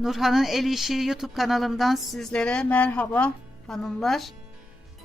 Nurhan'ın El İşi YouTube kanalımdan sizlere merhaba hanımlar.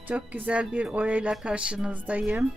Çok güzel bir oyayla karşınızdayım.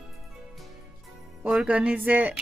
Organize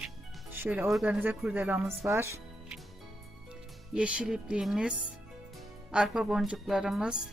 şöyle organize kurdelamız var. Yeşil ipliğimiz, arpa boncuklarımız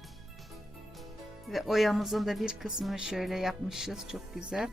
ve oyamızın da bir kısmını şöyle yapmışız. Çok güzel.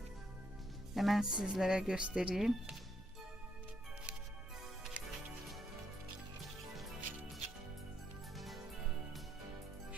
Hemen sizlere göstereyim.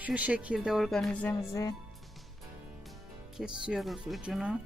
Şu şekilde organizemizi kesiyoruz ucunu.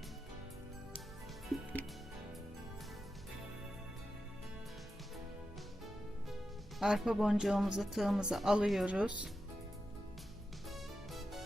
Arpa boncuğumuzu tığımızı alıyoruz.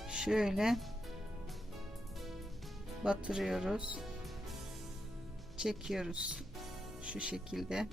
Şöyle batırıyoruz. Çekiyoruz. Şu şekilde.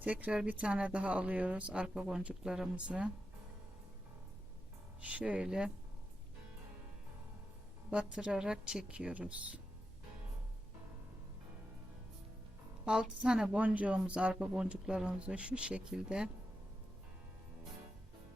Tekrar bir tane daha alıyoruz arpa boncuklarımızı. Şöyle batırarak çekiyoruz. 6 tane boncuğumuz arpa boncuklarımızı şu şekilde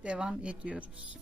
devam ediyoruz.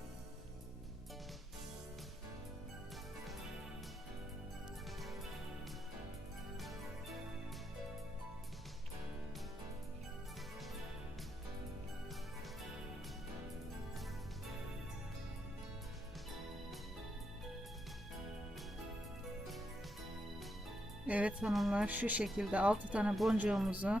Evet hanımlar şu şekilde 6 tane boncuğumuzu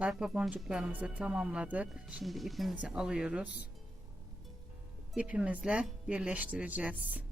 arpa boncuklarımızı tamamladık. Şimdi ipimizi alıyoruz. İpimizle birleştireceğiz.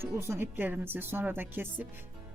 Şu uzun iplerimizi sonra da kesip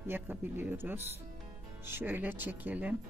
yakabiliyoruz. Şöyle çekelim.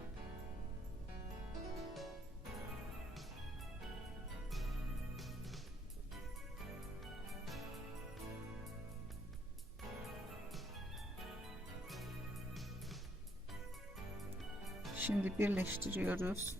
Şimdi birleştiriyoruz.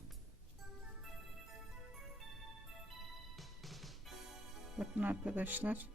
Bakın arkadaşlar.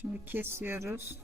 Şimdi kesiyoruz.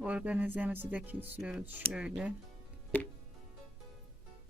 Organizemizi de kesiyoruz şöyle.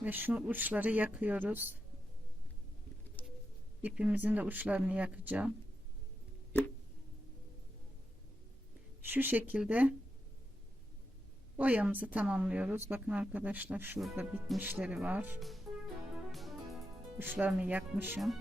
Ve şu uçları yakıyoruz. İpimizin de uçlarını yakacağım. Şu şekilde boyamızı tamamlıyoruz. Bakın arkadaşlar şurada bitmişleri var uçlarını yakmışım.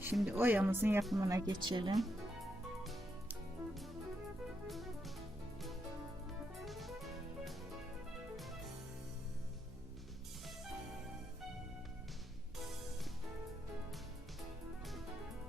Şimdi oyamızın yapımına geçelim.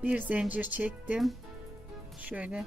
Bir zincir çektim. Şöyle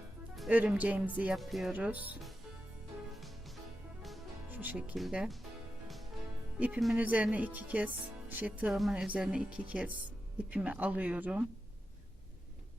örümceğimizi yapıyoruz. Şu şekilde ipimin üzerine iki kez şey tığımın üzerine iki kez ipimi alıyorum.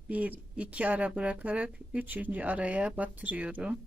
Bir iki ara bırakarak üçüncü araya batırıyorum.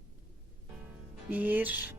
Bir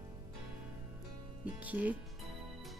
iki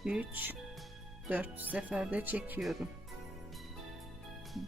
üç dört. Seferde çekiyorum.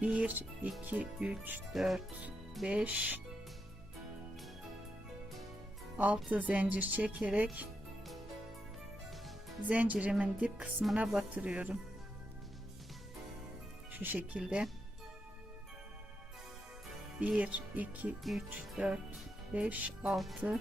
Bir iki üç dört beş altı zincir çekerek zincirimin dip kısmına batırıyorum. Şu şekilde. 1 2 3 4 5 6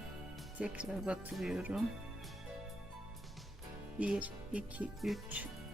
tekrar batırıyorum. 1 2 3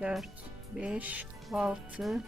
4 5 6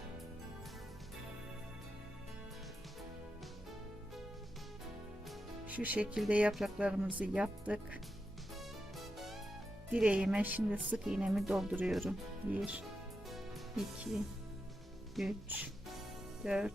şu şekilde yapraklarımızı yaptık. Direğime şimdi sık iğnemi dolduruyorum. 1 2 3 4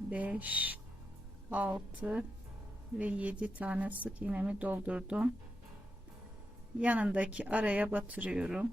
5 6 ve 7 tane sık iğnemi doldurdum. Yanındaki araya batırıyorum.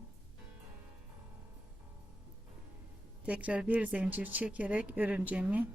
Tekrar bir zincir çekerek örümceğimi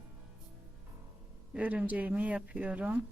örümceğimi yapıyorum.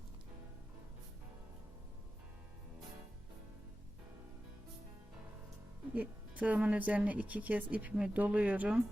Tığımın üzerine iki kez ipimi doluyorum.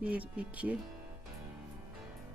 1 2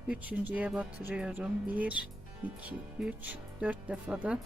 üçüncüye batırıyorum. 1 2 3 4 defa da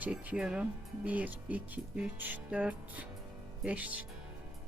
çekiyorum. 1 2 3 4 5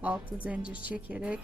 6 zincir çekerek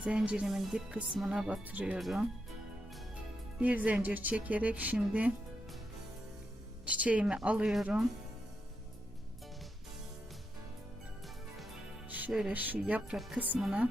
zincirimin dip kısmına batırıyorum. Bir zincir çekerek şimdi çiçeğimi alıyorum. Şöyle şu yaprak kısmına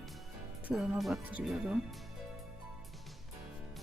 tığımı batırıyorum.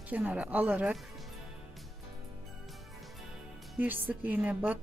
Kenara alarak bir sık iğne bat,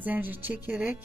zincir çekerek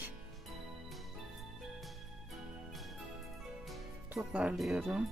toparlıyorum.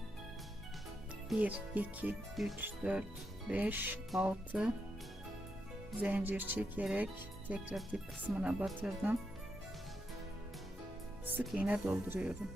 1 2 3 4 5 6 zincir çekerek tekrar dip kısmına batırdım. Sık iğne dolduruyorum.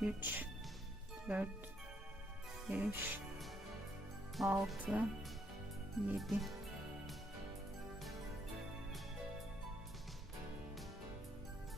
3 4 5 6 7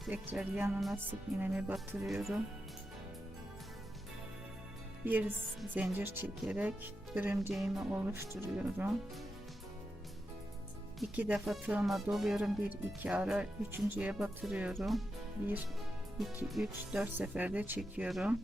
tekrar yanına sık iğnemi batırıyorum. Bir zincir çekerek örümceğimi oluşturuyorum iki defa tığıma doluyorum. Bir iki ara. Üçüncüye batırıyorum. Bir iki üç dört seferde çekiyorum.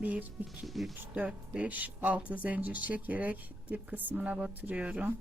1 2 3 4 5 6 zincir çekerek dip kısmına batırıyorum.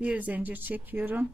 Bir zincir çekiyorum.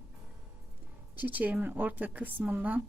Çiçeğimin orta kısmından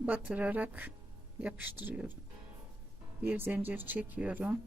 batırarak yapıştırıyorum. Bir zincir çekiyorum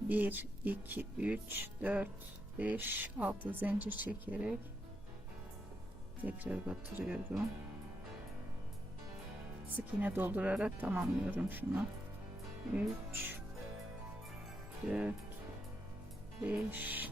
bir iki üç dört beş altı zincir çekerek tekrar batırıyorum. Sık iğne doldurarak tamamlıyorum şunu. 3 4 5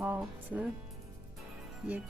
6 7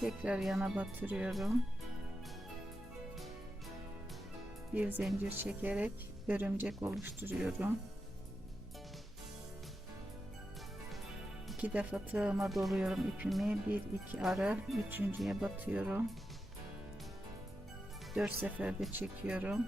tekrar yana batırıyorum. Bir zincir çekerek örümcek oluşturuyorum. İki defa tığıma doluyorum ipimi. Bir iki ara. Üçüncüye batıyorum. Dört seferde çekiyorum.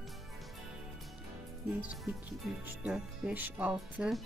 1 2 3 4 5 6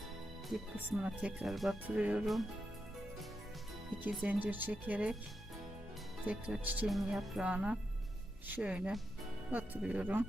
dip kısmına tekrar batırıyorum. 2 zincir çekerek tekrar çiçeğin yaprağına şöyle batırıyorum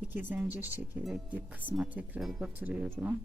2 zincir çekerek dip kısma tekrar batırıyorum.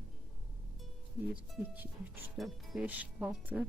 1 2 3 4 5 6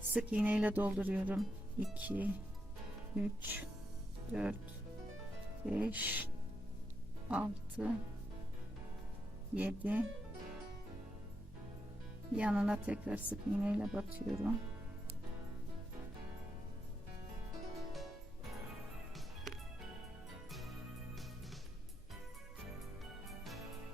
sık iğne ile dolduruyorum. 2 3 4 5 6 7 yanına tekrar sık iğne ile batıyorum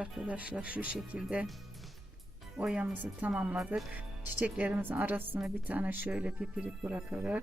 arkadaşlar şu şekilde oyamızı tamamladık. Çiçeklerimizin arasını bir tane şöyle pipirik bırakarak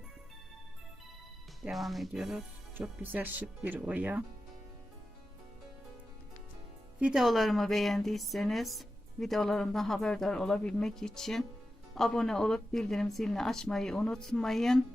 devam ediyoruz. Çok güzel şık bir oya. Videolarımı beğendiyseniz videolarımdan haberdar olabilmek için abone olup bildirim zilini açmayı unutmayın.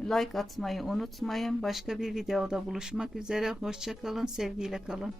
Like atmayı unutmayın. Başka bir videoda buluşmak üzere. Hoşçakalın sevgiyle kalın